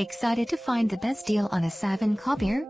Excited to find the best deal on a Savin copier?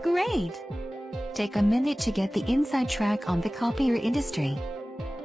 Great! Take a minute to get the inside track on the copier industry.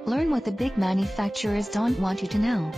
Learn what the big manufacturers don't want you to know.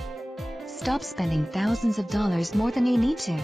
Stop spending thousands of dollars more than you need to.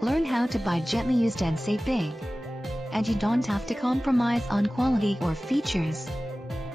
Learn how to buy gently used and save big. And you don't have to compromise on quality or features.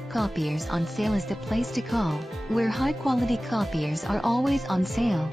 Copiers on Sale is the place to call, where high-quality copiers are always on sale.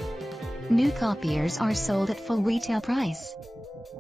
New copiers are sold at full retail price.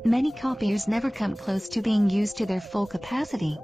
Many copiers never come close to being used to their full capacity.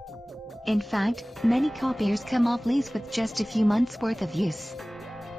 In fact, many copiers come off lease with just a few months worth of use.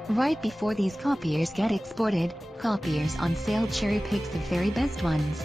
Right before these copiers get exported, copiers on sale cherry picks the very best ones.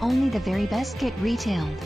Only the very best get retailed.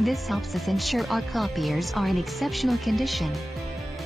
This helps us ensure our copiers are in exceptional condition.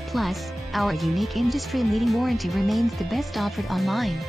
Plus, our unique industry-leading warranty remains the best offered online.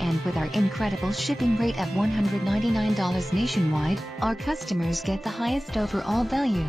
And with our incredible shipping rate of $199 nationwide, our customers get the highest overall value.